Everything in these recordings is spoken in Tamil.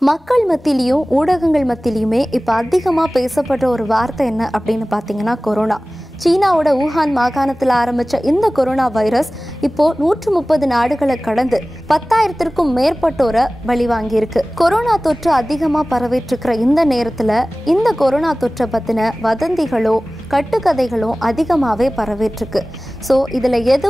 மக்கள் மத்தியிலையும் ஊடகங்கள் மத்தியிலையுமே இப்போ அதிகமாக பேசப்படுற ஒரு வார்த்தை என்ன அப்படின்னு பார்த்தீங்கன்னா கொரோனா. சீனாவோட ஊஹான் மாகாணத்தில் ஆரம்பித்த இந்த கொரோனா வைரஸ் இப்போது நூற்று முப்பது நாடுகளை கடந்து பத்தாயிரத்திற்கும் மேற்பட்டோரை பலி வாங்கியிருக்கு கொரோனா தொற்று அதிகமாக பரவிட்டுருக்கிற இந்த நேரத்தில் இந்த கொரோனா தொற்றை பற்றின வதந்திகளோ கட்டுக்கதைகளோ அதிகமாகவே பரவிட்டுருக்கு. ஸோ இதில் எது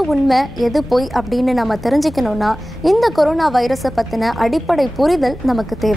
உண்மை எது பொய் அப்படின்னு நம்ம தெரிஞ்சுக்கணும்னா இந்த கொரோனா வைரஸை பற்றின அடிப்படை புரிதல் நமக்கு தேவை.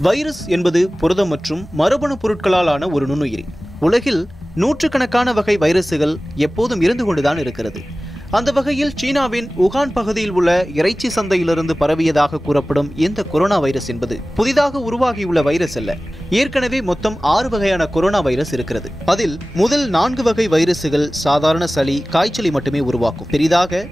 வைரஸ் என்பது புரதம் மற்றும் மரபணு பொருட்களாலான ஒரு நுண்ணுயிரி. உலகில் நூற்றுக்கணக்கான வகை வைரஸுகள் எப்போதும் இருந்து கொண்டுதான் இருக்கிறது. அந்த வகையில் சீனாவின் உகான் பகுதியில் உள்ள இறைச்சி சந்தையிலிருந்து பரவியதாக கூறப்படும் இந்த கொரோனா வைரஸ் என்பது புதிதாக உருவாகியுள்ள வைரஸ் அல்ல. ஏற்கனவே மொத்தம் ஆறு வகையான கொரோனா வைரஸ் இருக்கிறது. அதில் முதல் நான்கு வகை வைரசுகள் சாதாரண சளி காய்ச்சலை மட்டுமே உருவாக்கும். பெரிதாக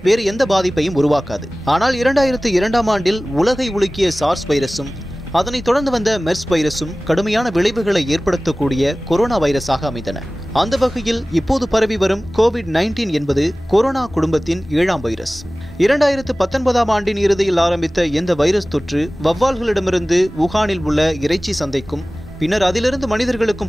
வேறு எந்த பாதிப்பையும் உருவாக்காது. ஆனால் இரண்டாயிரத்தி இரண்டாம் ஆண்டில் உலகை உலுக்கிய சார்ஸ் வைரஸும் அதனைத் தொடர்ந்து வந்த மெர்ஸ் வைரஸும் கடுமையான விளைவுகளை ஏற்படுத்தக்கூடிய கொரோனா வைரஸாக அமைந்தன. அந்த வகையில் இப்போது பரவி வரும் கோவிட் நைன்டீன் என்பது கொரோனா குடும்பத்தின் ஏழாம் வைரஸ். இரண்டாயிரத்து பத்தொன்பதாம் ஆண்டின் இறுதியில் ஆரம்பித்த இந்த வைரஸ் தொற்று வவ்வால்களிடமிருந்து வுகானில் உள்ள இறைச்சி சந்தைக்கும் பின்னர் அதிலிருந்து மனிதர்களுக்கும்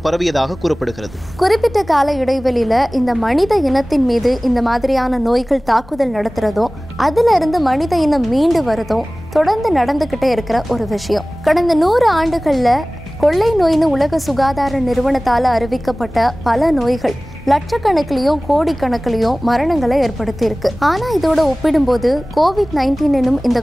பரவியதாக கூறப்படுகிறது. குறிப்பிட்ட கால இடைவெளியில இந்த மனித இனத்தின் மீது இந்த மாதிரியான நோய்கள் தாக்குதல் நடத்துறதும் அதுல இருந்து மனித இனம் மீண்டு வரதும் தொடர்ந்து நடந்துகிட்டே இருக்கிற ஒரு விஷயம். கடந்த நூறு ஆண்டுகள்ல கொள்ளை நோய்னு உலக சுகாதார நிறுவனத்தால அறிவிக்கப்பட்ட பல நோய்கள் லட்சக்கணக்கிலையும் கோடிக்கணக்கிலையும் மரணங்களை ஏற்படுத்தியிருக்கு. ஆனா இதோட ஒப்பிடும்போது கோவிட் நைன்டீன் எனும் இந்த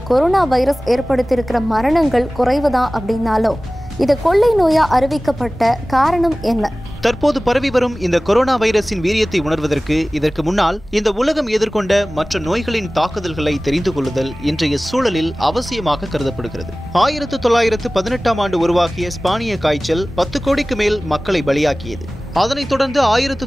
கொரோனா வைரஸ் ஏற்படுத்தியிருக்கிற மரணங்கள் குறைவுதான் அப்படின்னாலும் இது கொள்ளை நோயா அறிவிக்கப்பட்ட காரணம் என்ன? தற்போது பரவி வரும் இந்த கொரோனா வைரஸின் வீரியத்தை உணர்வதற்கு இதற்கு முன்னால் இந்த உலகம் எதிர்கொண்ட மற்ற நோய்களின் தாக்குதல்களை தெரிந்து கொள்ளுதல் இன்றைய சூழலில் அவசியமாக கருதப்படுகிறது. ஆயிரத்து தொள்ளாயிரத்து பதினெட்டாம் ஆண்டு உருவாகிய ஸ்பானிய காய்ச்சல் பத்து கோடிக்கு மேல் மக்களை பலியாக்கியது. அதனைத் தொடர்ந்து ஆயிரத்து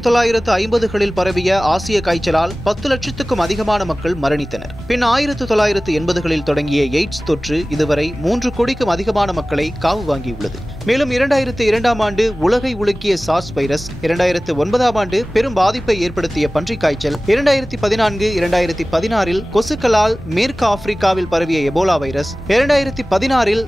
தொள்ளாயிரத்து ஐம்பதுகளில் பரவிய ஆசிய காய்ச்சலால் பத்து லட்சத்துக்கும் அதிகமான மக்கள் மரணித்தனர். பின் ஆயிரத்து தொள்ளாயிரத்து எண்பதுகளில் தொடங்கிய எய்ட்ஸ் தொற்று இதுவரை மூன்று கோடிக்கும் அதிகமான மக்களை காவு வாங்கியுள்ளது. மேலும் இரண்டாயிரத்து இரண்டாம் ஆண்டு உலகை உலுக்கிய சார்ஸ் வைரஸ் இரண்டாயிரத்து ஒன்பதாம் ஆண்டு பெரும் பாதிப்பை ஏற்படுத்திய பன்றிக் காய்ச்சல் இரண்டாயிரத்தி பதினான்கு இரண்டாயிரத்தி பதினாறில் கொசுக்களால் மேற்கு ஆப்பிரிக்காவில் பரவிய எபோலா வைரஸ் இரண்டாயிரத்தி பதினாறில்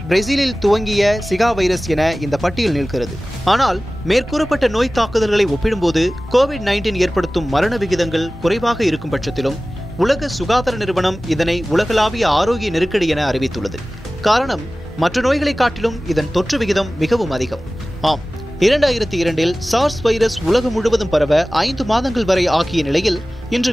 பிரேசிலில் துவங்கிய சிகா வைரஸ் என இந்த பட்டியல் நிற்கிறது. ஆனால் மேற்கூறப்பட்ட நோய் தாக்குதல்களை ஒப்பிடும்போது கோவிட் நைன்டீன் ஏற்படுத்தும் மரண விகிதங்கள் குறைவாக இருக்கும் பட்சத்திலும் உலக சுகாதார நிறுவனம் இதனை உலகளாவிய ஆரோக்கிய நெருக்கடி என அறிவித்துள்ளது. காரணம் மற்ற நோய்களை காட்டிலும் இதன் தொற்று விகிதம் மிகவும் அதிகம். ஆம் இரண்டாயிரத்தி இரண்டில் சார்ஸ் வைரஸ் உலகம் முழுவதும் பரவ ஐந்து மாதங்கள் வரை ஆகிய நிலையில் இன்று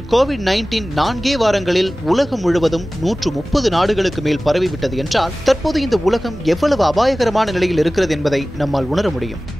கோவிட் நைன்டீன் நான்கே வாரங்களில் உலகம் முழுவதும் நூற்று முப்பது நாடுகளுக்கு மேல் பரவிவிட்டது என்றால் தற்போது இந்த உலகம் எவ்வளவு அபாயகரமான நிலையில் இருக்கிறது என்பதை நம்மால் உணர முடியும்.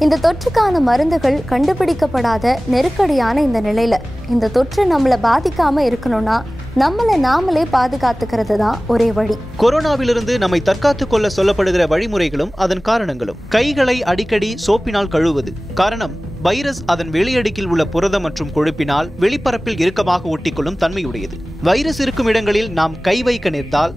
இந்த தொற்றுக்கான மருந்துகள் கண்டுபிடிக்கப்படாத நெருக்கடியான இந்த நிலையில இந்த தொற்று நம்மளை பாதிக்காம இருக்கணும்னா நம்மளை நாமளே பாதுகாத்துக்கிறது தான் ஒரே வழி. கொரோனாவிலிருந்து நம்மை தற்காத்துக் கொள்ள சொல்லப்படுகிற வழிமுறைகளும் அதன் காரணங்களும். கைகளை அடிக்கடி சோப்பினால் கழுவுவது. காரணம் வைரஸ் அதன் வெளியடுக்கில் உள்ள புரதம் மற்றும் கொழுப்பினால் வெளிப்பரப்பில் இறுக்கமாக ஒட்டிக்கொள்ளும் தன்மையுடையது. வைரஸ் இருக்கும் இடங்களில் நாம் கை வைக்க நேர்ந்தால்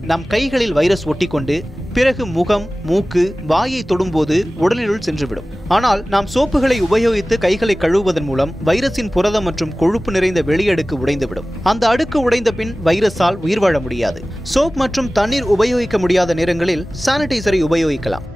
நம் கைகளில் வைரஸ் ஒட்டிக்கொண்டு பிறகு முகம் மூக்கு வாயை தொடும்போது உடலினுள் சென்றுவிடும். ஆனால் நாம் சோப்புகளை உபயோகித்து கைகளை கழுவுவதன் மூலம் வைரஸின் புரதம் மற்றும் கொழுப்பு நிறைந்த வெளியடுக்கு உடைந்துவிடும். அந்த அடுக்கு உடைந்த பின் வைரஸால் உயிர் வாழ முடியாது. சோப் மற்றும் தண்ணீர் உபயோகிக்க முடியாத நேரங்களில் சானிடைசரை உபயோகிக்கலாம்.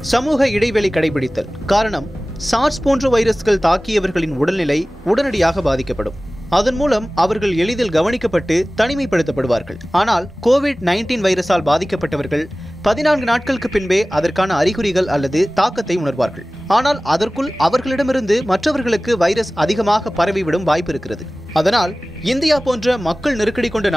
சமூக இடைவெளி கடைபிடித்தல். காரணம் சார்ஸ் போன்ற வைரஸ்கள் தாக்கியவர்களின் உடல்நிலை உடனடியாக பாதிக்கப்படும். அதன் மூலம் அவர்கள் எளிதில் கவனிக்கப்பட்டு தனிமைப்படுத்தப்படுவார்கள். ஆனால் கோவிட் நைன்டீன் வைரஸால் பாதிக்கப்பட்டவர்கள் பதினான்கு நாட்களுக்கு பின்பே அதற்கான அறிகுறிகள் அல்லது தாக்கத்தை உணர்வார்கள். ஆனால் அதற்குள் அவர்களிடமிருந்து மற்றவர்களுக்கு வைரஸ் அதிகமாக பரவிவிடும் வாய்ப்பு இருக்கிறது. அதனால் இந்தியா போன்ற மக்கள் நெருக்கடி கொண்ட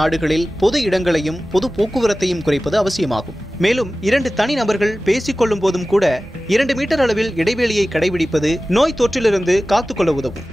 நாடுகளில் பொது இடங்களையும் பொது போக்குவரத்தையும் குறைப்பது அவசியமாகும். மேலும் இரண்டு தனி நபர்கள் போதும் கூட இரண்டு மீட்டர் அளவில் இடைவெளியை கடைபிடிப்பது நோய் தொற்றிலிருந்து காத்துக்கொள்ள உதவும்.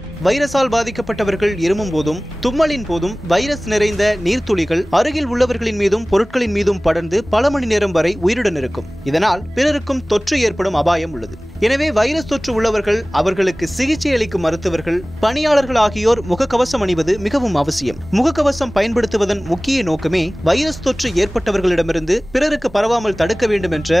வைரஸால் பாதிக்கப்பட்டவர்கள் இருமும் போதும் தும்மலின் போதும் வைரஸ் நிறைந்த நீர்த்துளிகள் அருகில் உள்ளவர்களின் மீதும் பொருட்களின் மீதும் படர்ந்து பல மணி நேரம் வரை உயிருடன் இருக்கும். இதனால் பிறருக்கும் தொற்று ஏற்படும் அபாயம் உள்ளது. எனவே வைரஸ் தொற்று உள்ளவர்கள் அவர்களுக்கு சிகிச்சை அளிக்கும் மருத்துவர்கள் பணியாளர்கள் ஆகியோர் முகக்கவசம் அணிவது மிகவும் அவசியம். முகக்கவசம் பயன்படுத்துவதன் முக்கிய நோக்கமே வைரஸ் தொற்று ஏற்பட்டவர்களிடமிருந்து பிறருக்கு பரவாமல் தடுக்க வேண்டும் என்ற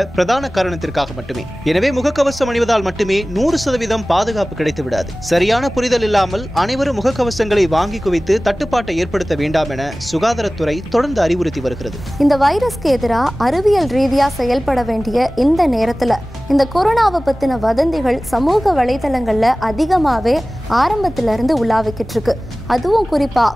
பிரதான காரணத்திற்காக மட்டுமே. எனவே முகக்கவசம் அணிவதால் மட்டுமே நூறு சதவீதம் பாதுகாப்பு கிடைத்து விடாது சரியான புரிதல் இல்லாமல் அனைவரும் முகக்கவசங்களை வாங்கி குவித்து தட்டுப்பாட்டை ஏற்படுத்த வேண்டாம் என சுகாதாரத்துறை தொடர்ந்து அறிவுறுத்தி வருகிறது. இந்த வைரஸ்க்கு எதிராக அறிவியல் ரீதியா செயல்பட வேண்டிய இந்த நேரத்துல இந்த கொரோனாவை பத்தின வதந்திகள் சமூக வலைதளங்களில் அதிகமாகவே ஆரம்பத்துல இருந்து உலாவிக்கிட்டு இருக்கு அதுவும் குறிப்பா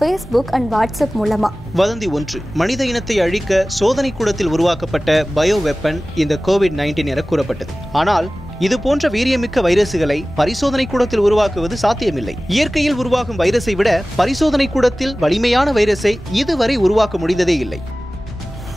ஃபேஸ்புக் அண்ட் வாட்ஸ்அப் மூலமா. வதந்தி ஒன்று மனித இனத்தை அழிக்க சோதனை கூடத்தில் உருவாக்கப்பட்ட பயோ வெப்பன் இந்த கோவிட் நைன்டீன் என கூறப்பட்டது. ஆனால் இது போன்ற வீரியமிக்க வைரசுகளை பரிசோதனை கூடத்தில் உருவாக்குவது சாத்தியமில்லை. இயற்கையில் உருவாகும் வைரஸை விட பரிசோதனை கூடத்தில் வலிமையான வைரஸை இதுவரை உருவாக்க முடிந்ததே இல்லை.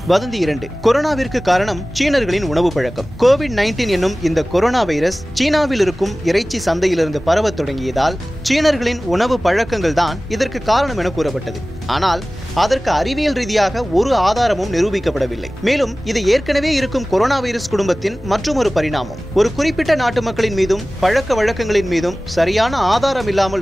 வதந்தி இரண்டு. கொரோனாவிற்கு காரணம் சீனர்களின் உணவு பழக்கம். கோவிட் நைன்டீன் என்னும் இந்த கொரோனா வைரஸ் சீனாவில் இருக்கும் இறைச்சி சந்தையிலிருந்து பரவ தொடங்கியதால் சீனர்களின் உணவு பழக்கங்கள் தான் இதற்கு காரணம் என கூறப்பட்டது. ஆனால் அதற்கு அறிவியல் ரீதியாக ஒரு ஆதாரமும் நிரூபிக்கப்படவில்லை. மேலும் இது ஏற்கனவே இருக்கும் கொரோனா வைரஸ் குடும்பத்தின் மற்றொரு பரிணாமம். ஒரு குறிப்பிட்ட நாட்டு மக்களின் மீதும் பழக்க வழக்கங்களின் மீதும் சரியான ஆதாரம் இல்லாமல்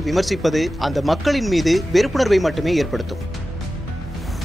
விமர்சிப்பது அந்த மக்களின் மீது வெறுப்புணர்வை மட்டுமே ஏற்படுத்தும்.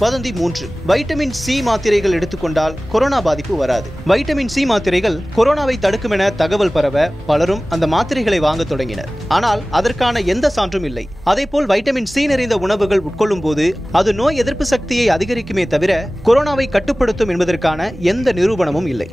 வதந்தி மூன்று. வைட்டமின் சி மாத்திரைகள் எடுத்துக்கொண்டால் கொரோனா பாதிப்பு வராது. வைட்டமின் சி மாத்திரைகள் கொரோனாவை தடுக்கும் என தகவல் பரவ பலரும் அந்த மாத்திரைகளை வாங்க தொடங்கினர். ஆனால் அதற்கான எந்த சான்றும் இல்லை. அதேபோல் வைட்டமின் சி நிறைந்த உணவுகள் உட்கொள்ளும் போது அது நோய் எதிர்ப்பு சக்தியை அதிகரிக்குமே தவிர கொரோனாவை கட்டுப்படுத்தும் என்பதற்கான எந்த நிரூபணமும் இல்லை.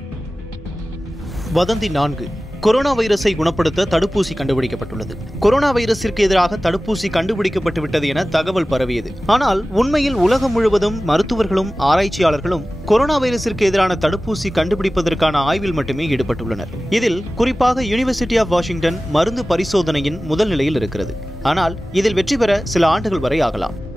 வதந்தி நான்கு. கொரோனா வைரஸை குணப்படுத்த தடுப்பூசி கண்டுபிடிக்கப்பட்டுள்ளது. கொரோனா வைரஸிற்கு எதிராக தடுப்பூசி கண்டுபிடிக்கப்பட்டு விட்டது என தகவல் பரவியது. ஆனால் உண்மையில் உலகம் முழுவதும் மருத்துவர்களும் ஆராய்ச்சியாளர்களும் கொரோனா வைரஸிற்கு எதிரான தடுப்பூசி கண்டுபிடிப்பதற்கான ஆய்வில் மட்டுமே ஈடுபட்டுள்ளனர். இதில் குறிப்பாக யூனிவர்சிட்டி ஆஃப் வாஷிங்டன் மருந்து பரிசோதனையின் முதல் நிலையில் இருக்கிறது. ஆனால் இதில் வெற்றி பெற சில ஆண்டுகள் வரை ஆகலாம்.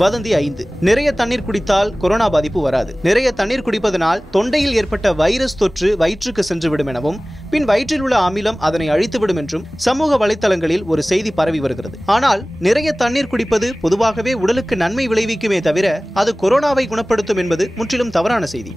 வதந்தி ஐந்து. நிறைய தண்ணீர் குடித்தால் கொரோனா பாதிப்பு வராது. நிறைய தண்ணீர் குடிப்பதனால் தொண்டையில் ஏற்பட்ட வைரஸ் தொற்று வயிற்றுக்கு சென்றுவிடும் எனவும் பின் வயிற்றில் உள்ள அமிலம் அதனை அழித்துவிடும் என்றும் சமூக வலைத்தளங்களில் ஒரு செய்தி பரவி வருகிறது. ஆனால் நிறைய தண்ணீர் குடிப்பது பொதுவாகவே உடலுக்கு நன்மை விளைவிக்குமே தவிர அது கொரோனாவை குணப்படுத்தும் என்பது முற்றிலும் தவறான செய்தி.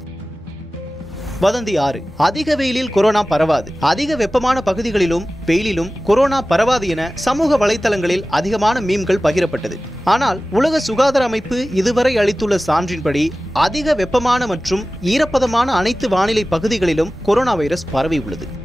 வதந்தி ஆறு. அதிக வெயிலில் கொரோனா பரவாது. அதிக வெப்பமான பகுதிகளிலும் வெயிலிலும் கொரோனா பரவாது என சமூக வலைத்தளங்களில் அதிகமான மீம்கள் பகிரப்பட்டது. ஆனால் உலக சுகாதார அமைப்பு இதுவரை அளித்துள்ள சான்றின்படி அதிக வெப்பமான மற்றும் ஈரப்பதமான அனைத்து வானிலை பகுதிகளிலும் கொரோனா வைரஸ் பரவி உள்ளது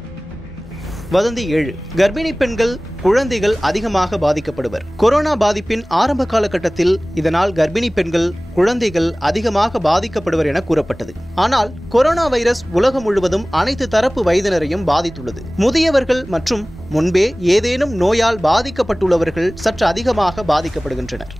வதந்தி ஏழு. கர்ப்பிணி பெண்கள் குழந்தைகள் அதிகமாக பாதிக்கப்படுவர். கொரோனா பாதிப்பின் ஆரம்ப காலகட்டத்தில் இதனால் கர்ப்பிணி பெண்கள் குழந்தைகள் அதிகமாக பாதிக்கப்படுவர் என கூறப்பட்டது. ஆனால் கொரோனா வைரஸ் உலகம் முழுவதும் அனைத்து தரப்பு வயதினரையும் பாதித்துள்ளது. முதியவர்கள் மற்றும் முன்பே ஏதேனும் நோயால் பாதிக்கப்பட்டுள்ளவர்கள் சற்று அதிகமாக பாதிக்கப்படுகின்றனர்.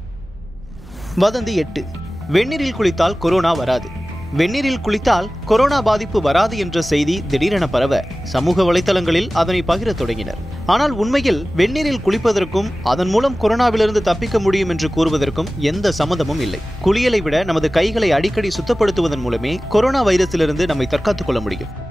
வதந்தி எட்டு. வெந்நீரில் குளித்தால் கொரோனா வராது. வெந்நீரில் குளித்தால் கொரோனா பாதிப்பு வராது என்ற செய்தி திடீரென பரவ சமூக வலைத்தளங்களில் அதனை பகிரத் தொடங்கினர். ஆனால் உண்மையில் வெந்நீரில் குளிப்பதற்கும் அதன் மூலம் கொரோனாவிலிருந்து தப்பிக்க முடியும் என்று கூறுவதற்கும் எந்த சம்மதமும் இல்லை. குளியலை விட நமது கைகளை அடிக்கடி சுத்தப்படுத்துவதன் மூலமே கொரோனா வைரஸிலிருந்து நம்மை தற்காத்துக் கொள்ள முடியும்.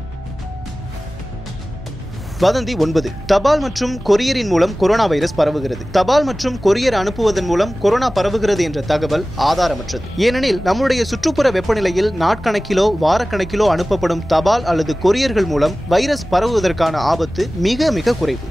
வதந்தி ஒன்பது. தபால் மற்றும் கொரியரின் மூலம் கொரோனா வைரஸ் பரவுகிறது. தபால் மற்றும் கொரியர் அனுப்புவதன் மூலம் கொரோனா பரவுகிறது என்ற தகவல் ஆதாரமற்றது. ஏனெனில் நம்முடைய சுற்றுப்புற வெப்பநிலையில் நாட்கணக்கிலோ வாரக்கணக்கிலோ அனுப்பப்படும் தபால் அல்லது கொரியர்கள் மூலம் வைரஸ் பரவுவதற்கான ஆபத்து மிக மிக குறைவு.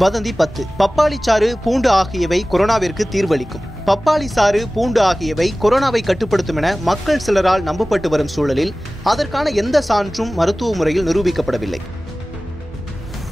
வதந்தி பத்து. பப்பாளி சாறு பூண்டு ஆகியவை கொரோனாவிற்கு தீர்வளிக்கும். பப்பாளி சாறு பூண்டு ஆகியவை கொரோனாவை கட்டுப்படுத்தும் என மக்கள் சிலரால் நம்பப்பட்டு வரும் சூழலில் அதற்கான எந்த சான்றும் மருத்துவ முறையில் நிரூபிக்கப்படவில்லை.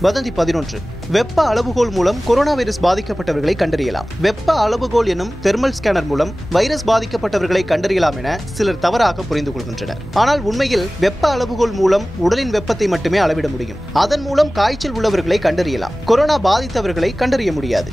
வதந்தி பதினொன்று. வெப்ப அளவுகோல் மூலம் கொரோனா வைரஸ் பாதிக்கப்பட்டவர்களை கண்டறியலாம். வெப்ப அளவுகோல் எனும் தெர்மல் ஸ்கேனர் மூலம் வைரஸ் பாதிக்கப்பட்டவர்களை கண்டறியலாம் என சிலர் தவறாக புரிந்து கொள்கின்றனர். ஆனால் உண்மையில் வெப்ப அளவுகோல் மூலம் உடலின் வெப்பத்தை மட்டுமே அளவிட முடியும். அதன் மூலம் காய்ச்சல் உள்ளவர்களை கண்டறியலாம். கொரோனா பாதித்தவர்களை கண்டறிய முடியாது.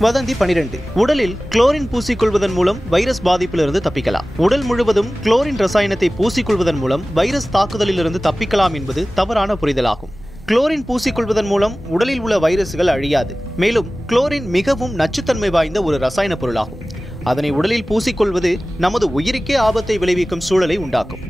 வதந்தி பனிரெண்டு. உடலில் குளோரின் பூசிக்கொள்வதன் மூலம் வைரஸ் பாதிப்பிலிருந்து தப்பிக்கலாம். உடல் முழுவதும் குளோரின் ரசாயனத்தை பூசிக்கொள்வதன் மூலம் வைரஸ் தாக்குதலிலிருந்து தப்பிக்கலாம் என்பது தவறான புரிதலாகும். குளோரின் பூசிக்கொள்வதன் மூலம் உடலில் உள்ள வைரஸ்கள் அழியாது. மேலும் குளோரின் மிகவும் நச்சுத்தன்மை வாய்ந்த ஒரு ரசாயன பொருளாகும். அதனை உடலில் பூசிக்கொள்வது நமது உயிருக்கே ஆபத்தை விளைவிக்கும் சூழலை உண்டாக்கும்.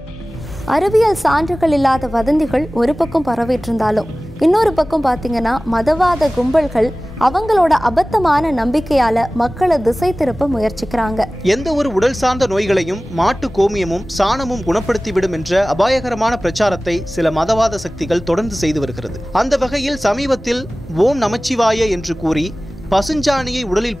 அறிவியல் சான்றுகள் இல்லாத வதந்திகள் ஒரு பக்கம் பரவிட்டிருந்தாலும் இன்னொரு பக்கம் பார்த்தீங்கன்னா மதவாத கும்பல்கள் அவங்களோட அபத்தமான நம்பிக்கையால மக்களை திசை திருப்ப முயற்சிக்கிறாங்க. எந்த ஒரு உடல் சார்ந்த நோய்களையும் மாட்டு கோமியமும் சாணமும் குணப்படுத்திவிடும் என்ற அபாயகரமான பிரச்சாரத்தை சில மதவாத சக்திகள் தொடர்ந்து செய்து வருகிறது. அந்த வகையில் சமீபத்தில் ஓம் நமச்சிவாய என்று கூறி பசுஞ்சாணியை உடலில்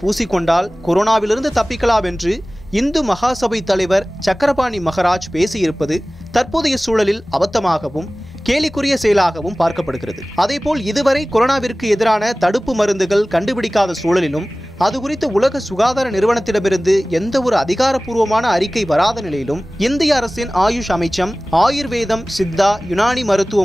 பூசிக்கொண்டால் கொரோனாவிலிருந்து தப்பிக்கலாம் என்று இந்து மகாசபை தலைவர் சக்கரபாணி மகராஜ் பேசியிருப்பது தற்போதைய சூழலில் அபத்தமாகவும் கேலிக்குரிய செயலாகவும் பார்க்கப்படுகிறது. அதேபோல் இதுவரை கொரோனாவிற்கு எதிரான தடுப்பு மருந்துகள் கண்டுபிடிக்காத சூழலிலும் அது குறித்து உலக சுகாதார நிறுவனத்திடமிருந்து எந்த ஒரு அதிகாரப்பூர்வமான அறிக்கை வராத நிலையிலும் இந்திய அரசின் ஆயுஷ் அமைச்சம் ஆயுர்வேதம் சித்தா யுனானி மருத்துவ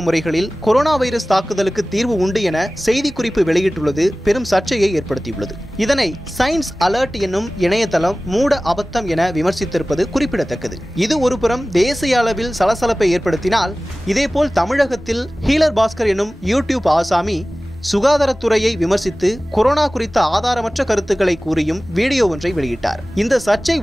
முறைகளில் கொரோனா வைரஸ் தாக்குதலுக்கு தீர்வு உண்டு என செய்திக்குறிப்பு வெளியிட்டுள்ளது. பெரும் சர்ச்சையை ஏற்படுத்தியுள்ளது. இதனை சயின்ஸ் அலர்ட் என்னும் இணையதளம் மூட அபத்தம் என விமர்சித்திருப்பது குறிப்பிடத்தக்கது. இது ஒருபுறம் தேசிய அளவில் சலசலப்பை ஏற்படுத்தினால் இதேபோல் தமிழகத்தில் ஹீலர் பாஸ்கர் எனும் யூடியூப் ஆசாமி சுகாதாரத்துறையை விமர்சித்து கொரோனா குறித்த ஆதாரமற்ற கருத்துக்களை கூறியும் வீடியோ ஒன்றை வெளியிட்டார். இந்த சர்ச்சை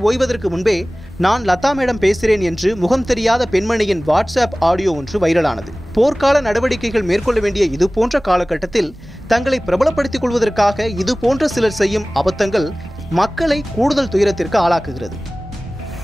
ஓய்வதற்கு முன்பே நான் லதா மேடம் பேசுகிறேன் என்று முகம் தெரியாத பெண்மணியின் வாட்ஸ்அப் ஆடியோ ஒன்று வைரலானது. போர்க்கால நடவடிக்கைகள் மேற்கொள்ள வேண்டிய இது போன்ற காலகட்டத்தில் தங்களை பிரபலப்படுத்திக் கொள்வதற்காக இது போன்ற சிலர் செய்யும் அபத்தங்கள் மக்களை கூடுதல் துயரத்திற்கு ஆளாக்குகிறது.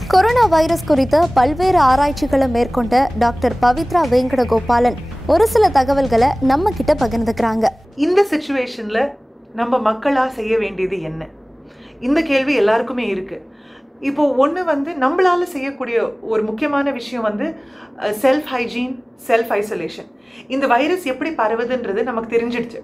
கொரோனா வைரஸ் குறித்த பல்வேறு ஆராய்ச்சிகளை மேற்கொண்ட டாக்டர் பவித்ரா வேங்கடகோபாலன் ஒரு சில தகவல்களை நம்ம கிட்ட பகிர்ந்துக்கிறாங்க. இந்த சுச்சுவேஷனில் நம்ம மக்களாக செய்ய வேண்டியது என்ன? இந்த கேள்வி எல்லாருக்குமே இருக்குது இப்போது ஒன்று வந்து நம்மளால் செய்யக்கூடிய ஒரு முக்கியமான விஷயம் வந்து செல்ஃப் ஹைஜீன் செல்ஃப் ஐசோலேஷன் இந்த வைரஸ் எப்படி பரவுதுன்றது நமக்கு தெரிஞ்சிடுச்சு.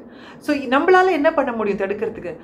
ஸோ நம்மளால் என்ன பண்ண முடியும் தடுக்கிறதுக்கு?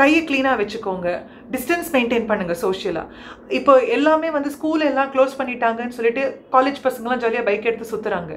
கையை க்ளீனாக வச்சுக்கோங்க. டிஸ்டன்ஸ் மெயின்டைன் பண்ணுங்கள் சோஷியலாக இப்போ எல்லாமே வந்து ஸ்கூல் எல்லாம் க்ளோஸ் பண்ணிட்டாங்கன்னு சொல்லிட்டு காலேஜ் பசங்களாம் ஜாலியாக பைக் எடுத்து சுற்றுறாங்க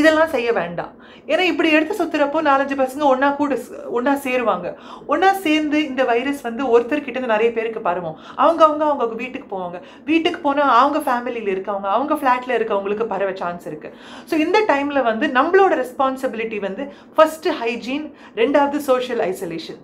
இதெல்லாம் செய்ய வேண்டாம். ஏன்னா இப்படி எடுத்து சுற்றுறப்போ நாலஞ்சு பசங்க ஒன்றா கூட ஒன்றா சேருவாங்க. ஒன்றா சேர்ந்து இந்த வைரஸ் வந்து ஒருத்தர்கிட்ட நிறைய பேருக்கு பரவும். அவங்க அவங்க அவங்க வீட்டுக்கு போவாங்க. வீட்டுக்கு போனால் அவங்க ஃபேமிலியில் இருக்கவங்க அவங்க ஃப்ளாட்டில் இருக்கவங்களுக்கு பரவ சான்ஸ் இருக்குது ஸோ இந்த டைமில் வந்து நம்மளோட ரெஸ்பான்சிபிலிட்டி வந்து ஃபஸ்ட்டு ஹைஜீன் ரெண்டாவது சோஷியல் ஐசோலேஷன்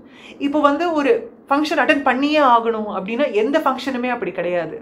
இப்போ வந்து ஒரு ஃபங்க்ஷன் அட்டன் பண்ணியே ஆகணும் அப்படின்னா எந்த ஃபங்க்ஷனுமே அப்படி கிடையாது.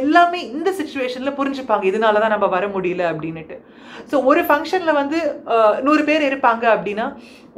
எல்லாமே இந்த சுச்சுவேஷனில் புரிஞ்சுப்பாங்க. இதனால தான் நம்ம வர முடியல அப்படின்னுட்டு. ஸோ ஒரு ஃபங்க்ஷனில் வந்து நூறு பேர் இருப்பாங்க அப்படின்னா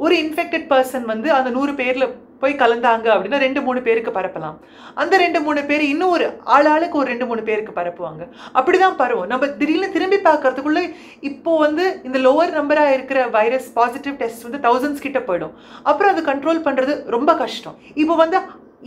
ஒரு இன்ஃபெக்டட் பர்சன் வந்து அந்த நூறு பேரில் போய் கலந்தாங்க அப்படின்னா ரெண்டு மூணு பேருக்கு பரப்பலாம். அந்த ரெண்டு மூணு பேர் இன்னும் ஒரு ஆள் ஆளுக்கு ஒரு ரெண்டு மூணு பேருக்கு பரப்புவாங்க. அப்படிதான் பரவும். நம்ம திடீர்னு திரும்பி பார்க்கறதுக்குள்ள இப்போ வந்து இந்த லோவர் நம்பராக இருக்கிற வைரஸ் பாசிட்டிவ் டெஸ்ட் வந்து தௌசண்ட்ஸ் கிட்ட போயிடும். அப்புறம் அது கண்ட்ரோல் பண்ணுறது ரொம்ப கஷ்டம். இப்போ வந்து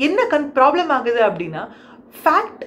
என்ன கன் ப்ராப்ளம் ஆகுது அப்படின்னா ஃபேக்ட்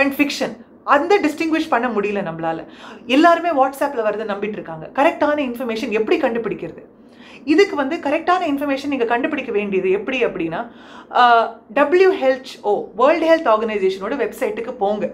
அண்ட் ஃபிக்ஷன் அந்த டிஸ்டிங்விஷ் பண்ண முடியல நம்மளால். எல்லாருமே வாட்ஸ்அப்பில் வரதை நம்பிட்டு இருக்காங்க. கரெக்டான இன்ஃபர்மேஷன் எப்படி கண்டுபிடிக்கிறது? இதுக்கு வந்து கரெக்டான இன்ஃபர்மேஷன் நீங்கள் கண்டுபிடிக்க வேண்டியது எப்படி அப்படின்னா டபிள்யூஹெச்ஓ வேர்ல்டு ஹெல்த் ஆர்கனைசேஷனோட வெப்சைட்டுக்கு போங்க.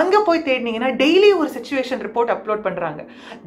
அங்கே போய் தேடினீங்கன்னா டெய்லி ஒரு சுச்சுவேஷன் ரிப்போர்ட் அப்லோட் பண்ணுறாங்க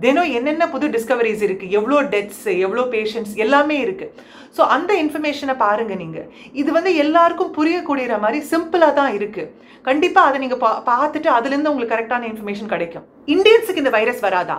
தினம் என்னென்ன புது டிஸ்கவரிஸ் இருக்குது எவ்வளோ டெத்ஸ் எவ்வளோ பேஷண்ட்ஸ் எல்லாமே இருக்குது ஸோ அந்த இன்ஃபர்மேஷனை பாருங்கள் நீங்கள் இது வந்து எல்லாருக்கும் புரியக்கூடிய மாதிரி சிம்பிளாக தான் இருக்குது கண்டிப்பாக அதை நீங்கள் பா பார்த்துட்டு அதுலேருந்து உங்களுக்கு கரெக்டான இன்ஃபர்மேஷன் கிடைக்கும். இந்தியன்ஸுக்கு இந்த வைரஸ் வராதா?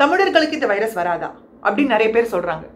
தமிழர்களுக்கு இந்த வைரஸ் வராதா? அப்படின்னு நிறைய பேர் சொல்கிறாங்க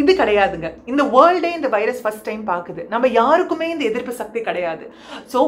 இது கிடையாதுங்க. இந்த வேர்ல்டே இந்த வைரஸ் ஃபஸ்ட் டைம் பார்க்குது நம்ம யாருக்குமே இந்த எதிர்ப்பு சக்தி கிடையாது. ஸோ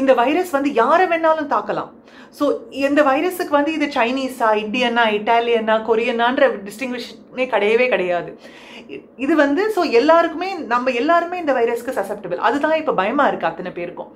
இந்த வைரஸ் வந்து யாரை வேணாலும் தாக்கலாம். ஸோ இந்த வைரஸுக்கு வந்து இது சைனீஸா இந்தியனா இட்டாலியனா கொரியனான்ற டிஸ்டிங்விஷனே கிடையவே கிடையாது. இது வந்து ஸோ எல்லாருக்குமே நம்ம எல்லாருமே இந்த வைரஸ்க்கு சசப்டபிள் அதுதான் இப்போ பயமாக இருக்குது அத்தனை பேருக்கும்.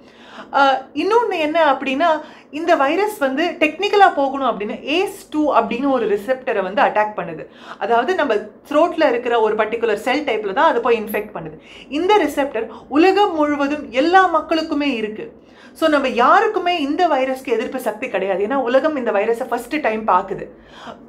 இன்னொன்று என்ன அப்படின்னா இந்த வைரஸ் வந்து டெக்னிக்கலாக போகணும் அப்படின்னா ஏஸ் டூ அப்படின்னு ஒரு ரிசெப்டரை வந்து அட்டாக் பண்ணுது. அதாவது நம்ம த்ரோட்டில் இருக்கிற ஒரு பர்டிகுலர் செல் டைப்பில் தான் அது போய் இன்ஃபெக்ட் பண்ணுது. இந்த ரிசெப்டர் உலகம் முழுவதும் எல்லா மக்களுக்குமே இருக்குது ஸோ நம்ம யாருக்குமே இந்த வைரஸ்க்கு எதிர்ப்பு சக்தி கிடையாது. ஏன்னா உலகம் இந்த வைரஸை ஃபஸ்ட்டு டைம் பார்க்குது.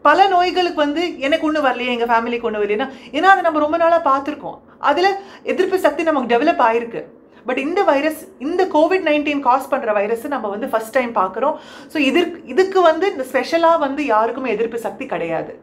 பல நோய்களுக்கு வந்து எனக்கு ஒன்று வரலையே எங்கள் ஃபேமிலி கொண்டு வரலனா ஏன்னா அதை நம்ம ரொம்ப நாளாக பார்த்துருக்கோம். அதில் எதிர்ப்பு சக்தி நமக்கு டெவலப் ஆயிருக்கு. பட் இந்த வைரஸ் இந்த கோவிட் நைன்டீன் காஸ் பண்ணுற வைரஸ் நம்ம வந்து ஃபர்ஸ்ட் டைம் பார்க்குறோம். ஸோ இதற்கு இதுக்கு வந்து இந்த ஸ்பெஷலாக வந்து யாருக்குமே எதிர்ப்பு சக்தி கிடையாது.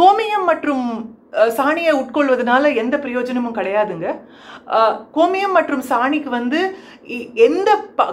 கோமியம் மற்றும் சாணியை உட்கொள்வதனால எந்த பிரயோஜனமும் கிடையாதுங்க. கோமியம் மற்றும் சாணிக்கு வந்து எந்த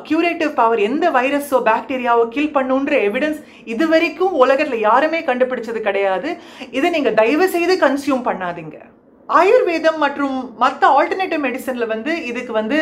கியூரேட்டிவ் பவர் எந்த வைரஸோ பாக்டீரியாவோ கில் பண்ணுன்ற எவிடன்ஸ் இது வரைக்கும் உலகத்தில் யாருமே கண்டுபிடிச்சது கிடையாது. இதை நீங்கள் தயவு செய்து கன்சியூம் பண்ணாதீங்க. ஆயுர்வேதம் மற்றும் மற்ற ஆல்டர்னேட்டிவ் மெடிசனில் வந்து இதுக்கு வந்து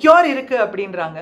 க்யூர் இருக்குது அப்படின்றாங்க.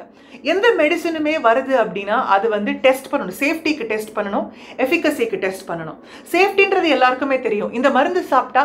எந்த மெடிசனுமே வருது அப்படின்னா அது வந்து டெஸ்ட் பண்ணணும். சேஃப்டிக்கு டெஸ்ட் பண்ணணும். எஃபிகசிக்கு டெஸ்ட் பண்ணணும். சேஃப்டின்றது எல்லாருக்குமே தெரியும். இந்த மருந்து சாப்பிட்டா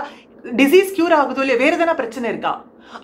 டிசீஸ் க்யூர் ஆகுதோ இல்லையா வேறு எதனா பிரச்சனை இருக்கா?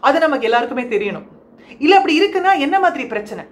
அது நமக்கு எல்லாருக்குமே தெரியணும். இல்லை அப்படி இருக்குன்னா என்ன மாதிரி பிரச்சனை?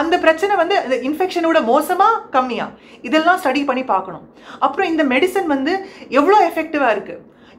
அந்த பிரச்சனை வந்து இந்த இன்ஃபெக்ஷனோட மோசமா கம்மியா? இதெல்லாம் ஸ்டடி பண்ணி பார்க்கணும். அப்புறம் இந்த மெடிசன் வந்து எவ்வளோ எஃபெக்டிவாக இருக்கு?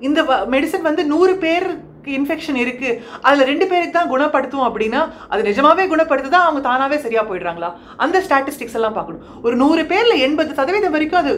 இந்த மெடிசன் வந்து நூறு பேருக்கு இன்ஃபெக்ஷன் இருக்கு. அதில் ரெண்டு பேருக்கு தான் குணப்படுத்தும் அப்படின்னா அது நிஜமாவே குணப்படுத்துதா அவங்க தானாவே சரியா போயிடுறாங்களா? அந்த ஸ்டாட்டிஸ்டிக்ஸ் எல்லாம் பார்க்கணும். ஒரு நூறு பேர்ல எண்பது சதவீதம் வரைக்கும் அது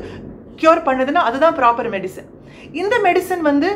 கியூர் பண்ணுதுன்னா அதுதான் ப்ராப்பர் மெடிசன் இந்த மெடிசன் வந்து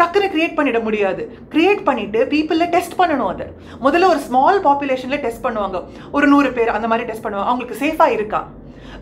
டக்குன்னு கிரியேட் பண்ணிட முடியாது. கிரியேட் பண்ணிட்டு பீப்புளில் டெஸ்ட் பண்ணணும் அதை. முதல்ல ஒரு ஸ்மால் பாப்புலேஷனில் டெஸ்ட் பண்ணுவாங்க. ஒரு நூறு பேர் அந்த மாதிரி டெஸ்ட் பண்ணுவாங்க. அவங்களுக்கு சேஃபாக இருக்கா?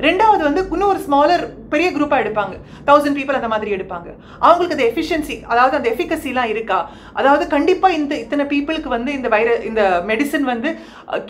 ரெண்டாவது வந்து இன்னும் ஒரு ஸ்மாலர் பெரிய குரூப்பாக எடுப்பாங்க. தௌசண்ட் பீப்புள் அந்த மாதிரி எடுப்பாங்க. அவங்களுக்கு அந்த எஃபிஷியன்சி அதாவது அந்த எஃபிகசிலாம் இருக்கா? அதாவது கண்டிப்பாக இந்த இத்தனை பீப்புளுக்கு வந்து இந்த வைர இந்த மெடிசன் வந்து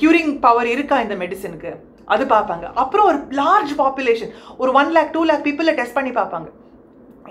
க்யூரிங் பவர் இருக்கா இந்த மெடிசனுக்கு அது பார்ப்பாங்க. அப்புறம் ஒரு லார்ஜ் பாப்புலேஷன் ஒரு ஒன் லேக் டூ லேக் பீப்புளை டெஸ்ட் பண்ணி பார்ப்பாங்க.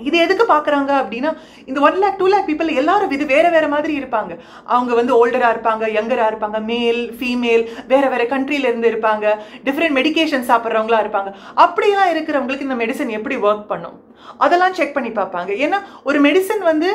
இது எதுக்கு பார்க்குறாங்க அப்படின்னா இந்த one lakh two lakh people எல்லாரும் இது வேறு வேறு மாதிரி இருப்பாங்க. அவங்க வந்து ஓல்டராக இருப்பாங்க யங்கராக இருப்பாங்க மேல் ஃபீமேல் வேறு வேறு கண்ட்ரிலேருந்து இருப்பாங்க டிஃப்ரெண்ட் மெடிகேஷன் சாப்பிட்றவங்களா இருப்பாங்க. அப்படியெல்லாம் இருக்கிறவங்களுக்கு இந்த மெடிசன் எப்படி ஒர்க் பண்ணும்? அதெல்லாம் செக் பண்ணி பார்ப்பாங்க. ஏன்னா ஒரு மெடிசன் வந்து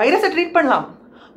வைரஸை ட்ரீட் பண்ணலாம்.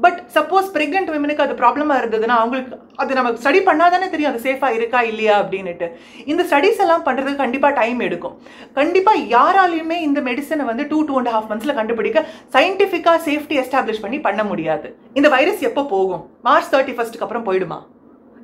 பட் சப்போஸ் ப்ரெக்னென்ட் விமனுக்கு அது ப்ராப்ளமாக இருந்ததுன்னா அவங்களுக்கு அது நமக்கு ஸ்டடி பண்ணாதானே தெரியும் அது சேஃபாக இருக்கா இல்லையா அப்படின்னுட்டு. இந்த ஸ்டடிஸ் எல்லாம் பண்ணுறதுக்கு கண்டிப்பாக டைம் எடுக்கும். கண்டிப்பாக யாராலையுமே இந்த மெடிசனை வந்து டூ டூ அண்ட் ஹாஃப் மந்த்ஸில் கண்டுபிடிக்க சயின்டிஃபிக்காக சேஃப்டி எஸ்டாப்ளிஷ் பண்ணி பண்ண முடியாது. இந்த வைரஸ் எப்போ போகும்? மார்ச் தேர்ட்டி ஃபஸ்ட்டுக்கு அப்புறம் போயிடுமா?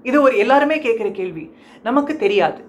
இது ஒரு எல்லாருமே கேட்குற கேள்வி. நமக்கு தெரியாது.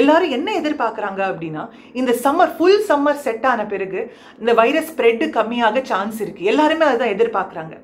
எல்லாரும் என்ன எதிர்பார்க்குறாங்க அப்படின்னா இந்த சம்மர் ஃபுல் சம்மர் செட் ஆன பிறகு இந்த வைரஸ் ஸ்ப்ரெட்டு கம்மியாக சான்ஸ் இருக்கு. எல்லாருமே அதுதான் எதிர்பார்க்குறாங்க.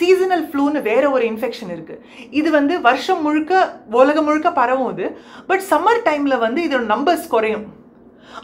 சீசனல் ஃப்ளூன்னு வேற ஒரு இன்ஃபெக்ஷன் இருக்கு. இது வந்து வருஷம் முழுக்க உலகம் முழுக்க பரவும் இது. பட் சம்மர் டைமில் வந்து இதோட நம்பர்ஸ் குறையும்.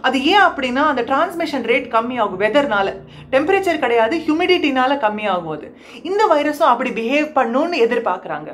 அது ஏன் அப்படின்னா அந்த டிரான்ஸ்மிஷன் ரேட் கம்மியாகும் வெதர்னால டெம்பரேச்சர் கிடையாது ஹியூமிடிட்டினால கம்மியாகும் அது. இந்த வைரஸும் அப்படி பிஹேவ் பண்ணுன்னு எதிர்பார்க்குறாங்க.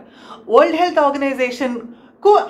World health organisation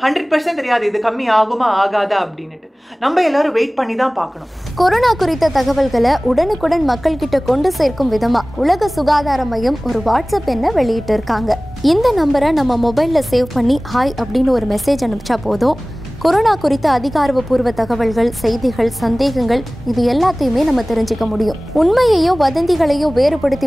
hundred percent தெரியாது இது கம்மி ஆகுமா ஆகாதா அப்படின்னுட்டு. நம்ம எல்லாரும் வெயிட் பண்ணி தான் பார்க்கணும். கொரோனா குறித்த தகவல்களை உடனுக்குடன் மக்கள் கிட்ட கொண்டு சேர்க்கும் விதமா உலக சுகாதார மையம் ஒரு வாட்ஸ்அப் எண்ணை வெளியிட்டு இருக்காங்க இந்த நம்பரை நம்ம மொபைல்ல சேவ் பண்ணி ஹாய் அப்படின்னு ஒரு மெசேஜ் அனுப்பிச்சா போதும். கொரோனா குறித்த அதிகாரப்பூர்வ தகவல்கள் செய்திகள் சந்தேகங்கள் இது எல்லாத்தையுமே நம்ம தெரிஞ்சுக்க முடியும். உண்மையையோ வதந்திகளையோ வேறுபடுத்தி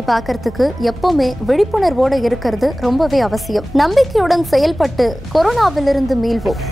பார்க்கறதுக்கு எப்பவுமே விழிப்புணர்வோட இருக்கிறது ரொம்பவே அவசியம். நம்பிக்கையுடன் செயல்பட்டு கொரோனாவிலிருந்து மீள்வோம்.